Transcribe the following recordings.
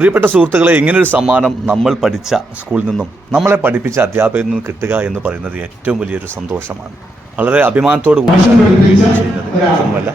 പ്രിയപ്പെട്ട സുഹൃത്തുക്കളെ ഇങ്ങനൊരു സമ്മാനം നമ്മൾ പഠിച്ച സ്കൂളിൽ നിന്നും നമ്മളെ പഠിപ്പിച്ച അധ്യാപകരിൽ നിന്നും കിട്ടുക എന്ന് പറയുന്നത് ഏറ്റവും വലിയൊരു സന്തോഷമാണ്. വളരെ അഭിമാനത്തോടു കൂടി ചെയ്യുന്നത് ഒന്നുമല്ല.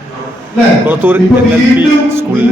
കുളത്തൂർ എൻ എൽ പി സ്കൂളിൽ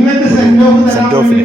ഓഫിന് ചെന്നു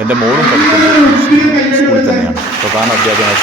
എന്റെ മോളും പഠിക്കുന്നത് സ്കൂളിൽ തന്നെയാണ്. പ്രധാന അധ്യാപകനായ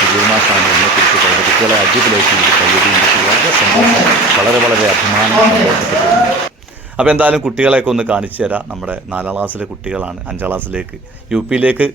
കുട്ടികളെ അടിപൊളിയായിട്ട് എനിക്ക് കഴിയുകയും കിട്ടി. വളരെ സന്തോഷം. വളരെ വളരെ അഭിമാനം സന്തോഷപ്പെട്ടു അപ്പോൾ എന്തായാലും കുട്ടികളെയൊക്കെ ഒന്ന് കാണിച്ചു തരാം. നമ്മുടെ നാലാം ക്ലാസ്സിലെ കുട്ടികളാണ് അഞ്ചാം ക്ലാസ്സിലേക്ക് യു പിയിലേക്ക്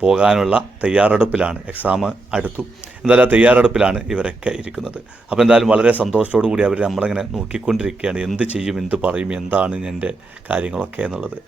പോകാനുള്ള തയ്യാറെടുപ്പിലാണ്. എക്സാം അടുത്തു. എന്തായാലും തയ്യാറെടുപ്പിലാണ് ഇവരൊക്കെ ഇരിക്കുന്നത്. അപ്പോൾ എന്തായാലും വളരെ സന്തോഷത്തോടു കൂടി അവർ നമ്മളിങ്ങനെ നോക്കിക്കൊണ്ടിരിക്കുകയാണ്. എന്ത് ചെയ്യും എന്ത് പറയും എന്താണ് എന്റെ കാര്യങ്ങളൊക്കെ എന്നുള്ളത്.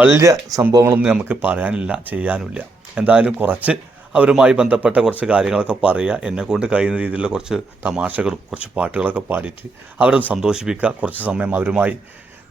വലിയ സംഭവങ്ങളൊന്നും നമുക്ക് പറയാനില്ല ചെയ്യാനില്ല. എന്തായാലും കുറച്ച് അവരുമായി ബന്ധപ്പെട്ട കുറച്ച് കാര്യങ്ങളൊക്കെ പറയുക എന്നെ കൊണ്ട് കഴിയുന്ന രീതിയിലുള്ള കുറച്ച് തമാശകളും കുറച്ച് പാട്ടുകളൊക്കെ പാടിയിട്ട് അവരൊന്ന് സന്തോഷിപ്പിക്കുക കുറച്ച് സമയം അവരുമായി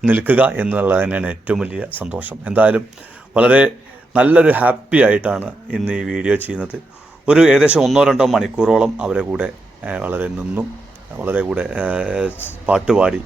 നിൽക്കുക എന്നുള്ളത് തന്നെയാണ് ഏറ്റവും വലിയ സന്തോഷം. എന്തായാലും വളരെ നല്ലൊരു ഹാപ്പി ആയിട്ടാണ് ഇന്ന് ഈ വീഡിയോ ചെയ്യുന്നത്. ഒരു ഏകദേശം ഒന്നോ രണ്ടോ മണിക്കൂറോളം അവരെ കൂടെ വളരെ നിന്നു വളരെ കൂടെ പാട്ടുപാടി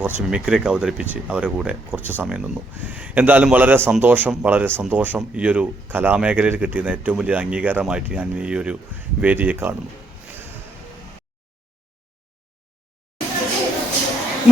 കുറച്ച് മിമിക്രിയൊക്കെ അവതരിപ്പിച്ച് അവരെ കൂടെ കുറച്ച് സമയം നിന്നു. എന്തായാലും വളരെ സന്തോഷം വളരെ സന്തോഷം ഈ ഒരു കലാമേഖലയിൽ കിട്ടിയ ഏറ്റവും വലിയ അംഗീകാരമായിട്ട് ഞാൻ ഈ ഒരു വേദിയെ കാണുന്നു.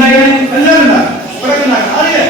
അങ്ങനെ എല്ലാവരും ഉണ്ടാകും ഇവിടെ ഉണ്ടാകും അറിയേ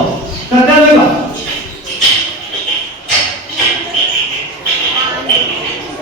പ്രശ്നം ഉണ്ടാവുണ്ടോ കത്തല്ലോ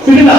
കിട്ടില്ല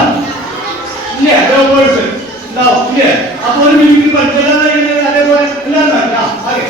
ഇല്ലേ ലവ് ബേർഡ്സ് ഉണ്ടാവും ഇല്ലേ അപ്പൊ ഒരു മിനിറ്റ് പഠിച്ചാൽ അതേപോലെ എല്ലാവരും ആ, അതെ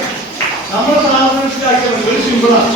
നമ്മുടെ സാധനം ഒരു സിമ്പിളാണ്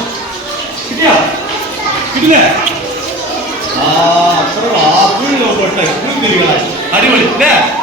കിട്ടിയോ കിട്ടില്ലേ ആ അത്ര ആപ്പിൾ നോക്കട്ടെ തിരികളായി അടിപൊളി അല്ലേ കുറച്ച് പാട്ടുകളൊക്കെ പാടിക്കൊടുത്തു കയ്യടികൾ വളരെ ഗുംഭാരമായി വരും വട്ടം കൂടിയിരിക്കുമ്പോൾ മുക്കില്ലാത്തൊരു വട്ട് പറഞ്ഞു മുക്കിന് മുക്കുത്തി ചേരൂല ചേരൂല ചേരൂല മുക്കിന്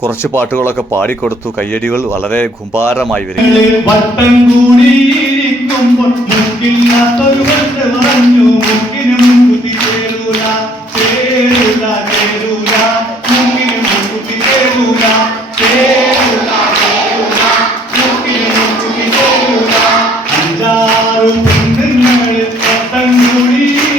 മുക്കുത്തി പാട്ടുകളൊക്കെ പാടിക്കൊടുത്തു. കയ്യടികൾ വളരെ ഗുംഭാരമായി വരും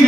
ും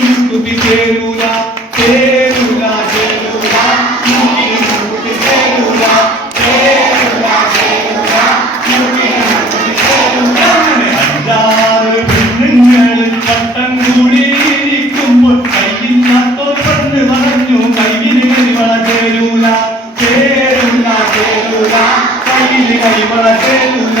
കയ്യിൽ കരിവള ചേരൂല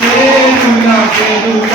ചേരൂല ചേരൂല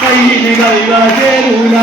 കയ്യിൽ കരിവള ചേരൂല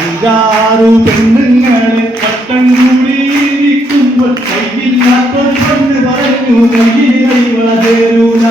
അഞ്ചാറു പെണ്ണുങ്ങൾ വട്ടം കൂടിയിരിക്കുമ്പോൾ കയ്യില്ലാത്ത പെണ്ണ് പറഞ്ഞു കയ്യിൽ കരിവള ചേരൂല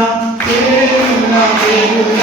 ചേരൂല ചേരൂല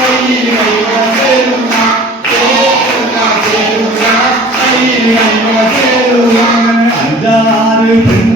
കയ്യിൽ കരിവള ചേരൂല ചേരൂല ചേരൂല കയ്യിൽ കരിവള ചേരൂല അഞ്ചാറ് പെണ്ണുങ്ങൾ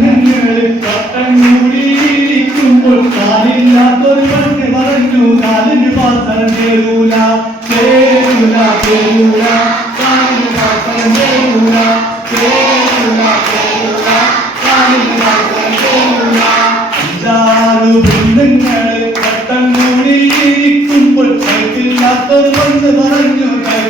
ചേരൂല ചേരൂല കാലിന് പാത്രം ചേരൂല ചേരൂല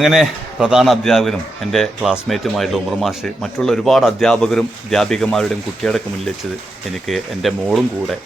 അങ്ങനെ പ്രധാന അധ്യാപകനും എന്റെ ക്ലാസ്മേറ്റുമായിട്ടുള്ള ഉമർമാഷ് മറ്റുള്ള ഒരുപാട് അധ്യാപകരും അധ്യാപികമാരുടെയും കുട്ടികളുടെ മുന്നിൽ വെച്ചത് എനിക്ക് എന്റെ മോളും കൂടെ.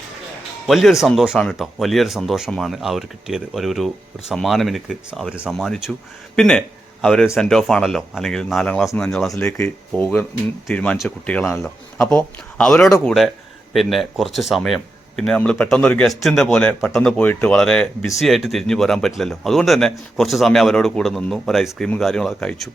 വലിയൊരു സന്തോഷമാണ് കേട്ടോ വലിയൊരു സന്തോഷമാണ് അവർ കിട്ടിയത്. ഒരു ഒരു ഒരു സമ്മാനം എനിക്ക് അവർ സമ്മാനിച്ചു. പിന്നെ അവർ സെൻഡ് ഓഫ് ആണല്ലോ. അല്ലെങ്കിൽ നാലാം ക്ലാസ് നിന്ന് അഞ്ചാം ക്ലാസ്സിലേക്ക് പോകാൻ തീരുമാനിച്ച കുട്ടികളാണല്ലോ. അപ്പോൾ അവരോട് കൂടെ പിന്നെ കുറച്ച് സമയം പിന്നെ നമ്മൾ പെട്ടെന്ന് ഒരു ഗസ്റ്റിന്റെ പോലെ പെട്ടെന്ന് പോയിട്ട് വളരെ ബിസി ആയിട്ട് തിരിഞ്ഞു പോരാൻ പറ്റില്ലല്ലോ. അതുകൊണ്ട് തന്നെ കുറച്ച് സമയം അവരോട് കൂടെ നിന്നു ഒരു ഐസ്ക്രീമും കാര്യങ്ങളൊക്കെ കഴിച്ചു.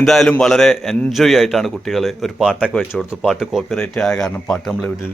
എന്തായാലും വളരെ എൻജോയ് ആയിട്ടാണ് കുട്ടികൾ ഒരു പാട്ടൊക്കെ വെച്ചു കൊടുത്തു. പാട്ട് കോപ്പിറൈറ്റ് ആയ കാരണം പാട്ട് നമ്മൾ ഇവിടെ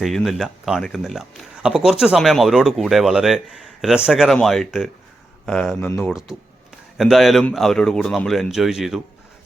ചെയ്യുന്നില്ല കാണിക്കുന്നില്ല. അപ്പോൾ കുറച്ച് സമയം അവരോട് കൂടെ വളരെ രസകരമായിട്ട് നിന്ന് കൊടുത്തു. എന്തായാലും അവരോട് കൂടെ നമ്മൾ എൻജോയ് ചെയ്തു.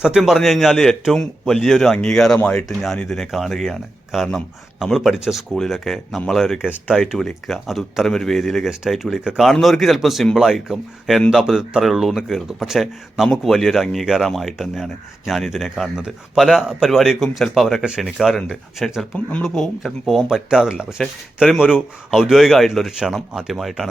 സത്യം പറഞ്ഞു കഴിഞ്ഞാൽ ഏറ്റവും വലിയൊരു അംഗീകാരമായിട്ട് ഞാൻ ഇതിനെ കാണുകയാണ്. കാരണം നമ്മൾ പഠിച്ച സ്കൂളിലൊക്കെ നമ്മളെ ഒരു ഗസ്റ്റായിട്ട് വിളിക്കുക അത് ഇത്തരം ഒരു വേദിയിൽ ഗസ്റ്റായിട്ട് വിളിക്കുക കാണുന്നവർക്ക് ചിലപ്പോൾ സിമ്പിളായിരിക്കും എന്താ അപ്പോൾ ഇത് ഇത്രയേ ഉള്ളൂ എന്ന് കരുതും. പക്ഷേ നമുക്ക് വലിയൊരു അംഗീകാരമായിട്ട് തന്നെയാണ് ഞാൻ ഇതിനെ കാണുന്നത്. പല പരിപാടിക്കും ചിലപ്പോൾ അവരൊക്കെ ക്ഷണിക്കാറുണ്ട്. പക്ഷേ ചിലപ്പം നമ്മൾ പോകും ചിലപ്പം പോകാൻ പറ്റാറില്ല. പക്ഷേ ഇത്രയും ഒരു ഔദ്യോഗികമായിട്ടുള്ള ഒരു ക്ഷണം ആദ്യമായിട്ടാണ്.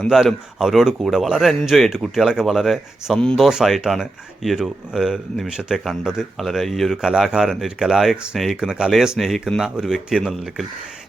എന്തായാലും അവരോട് കൂടെ വളരെ എൻജോയ് ആയിട്ട് കുട്ടികളൊക്കെ വളരെ സന്തോഷമായിട്ടാണ് ഈ ഒരു നിമിഷത്തെ കണ്ടത്. വളരെ ഈ ഒരു കലാകാരൻ ഒരു കലയെ സ്നേഹിക്കുന്ന കലയെ സ്നേഹിക്കുന്ന ഒരു വ്യക്തി എന്നുള്ള നിലയ്ക്കിൽ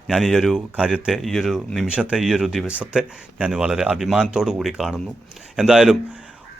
ഞാൻ ഈ ഒരു കാര്യത്തെ ഈ ഒരു നിമിഷത്തെ ഈ ഒരു ദിവസത്തെ ഞാൻ വളരെ അഭിമാനത്തോടു കൂടി കാണുന്നു. എന്തായാലും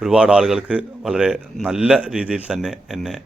ഒരുപാട് ആളുകൾക്ക് വളരെ നല്ല രീതിയിൽ തന്നെ എന്നെ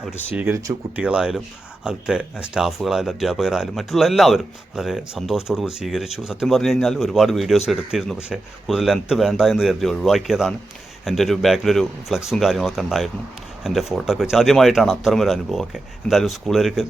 അവർ സ്വീകരിച്ചു. കുട്ടികളായാലും അവിടുത്തെ സ്റ്റാഫുകളായാലും അധ്യാപകരായാലും മറ്റുള്ള എല്ലാവരും വളരെ സന്തോഷത്തോടു കൂടി സ്വീകരിച്ചു. സത്യം പറഞ്ഞു കഴിഞ്ഞാൽ ഒരുപാട് വീഡിയോസ് എടുത്തിരുന്നു പക്ഷേ കൂടുതൽ ലെങ്ത്ത് വേണ്ട എന്ന് കരുതി ഒഴിവാക്കിയതാണ്. എന്റെ ഒരു ബാക്കിലൊരു ഫ്ലെക്സും കാര്യങ്ങളൊക്കെ ഉണ്ടായിരുന്നു. എന്റെ ഫോട്ടോ ഒക്കെ വെച്ച്. ആദ്യമായിട്ടാണ് അത്തരമൊരു അനുഭവമൊക്കെ. എന്തായാലും സ്കൂളിലേക്ക്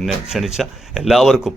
എന്നെ ക്ഷണിച്ച എല്ലാവർക്കും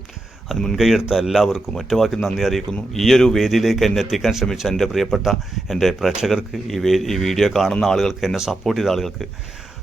അത് മുൻകൈയെടുത്ത എല്ലാവർക്കും ഒറ്റ ഒറ്റവാക്കിൽ നന്ദി അറിയിക്കുന്നു. ഈ ഒരു വേദിയിലേക്ക് എന്നെ എത്തിക്കാൻ ശ്രമിച്ച എന്റെ പ്രിയപ്പെട്ട എന്റെ പ്രേക്ഷകർക്ക് ഈ വേ ഈ വീഡിയോ കാണുന്ന ആളുകൾക്ക് എന്നെ സപ്പോർട്ട് ചെയ്ത ആളുകൾക്ക്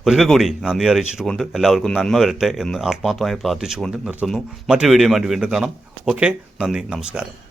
ഒരിക്കൽ കൂടി നന്ദി അറിയിച്ചിട്ടുകൊണ്ട് എല്ലാവർക്കും നന്മ വരട്ടെ എന്ന് ആത്മാർത്ഥമായി പ്രാർത്ഥിച്ചുകൊണ്ട് നിർത്തുന്നു. മറ്റു വീഡിയോയുമായിട്ട് വീണ്ടും കാണാം. ഓക്കെ നന്ദി നമസ്കാരം.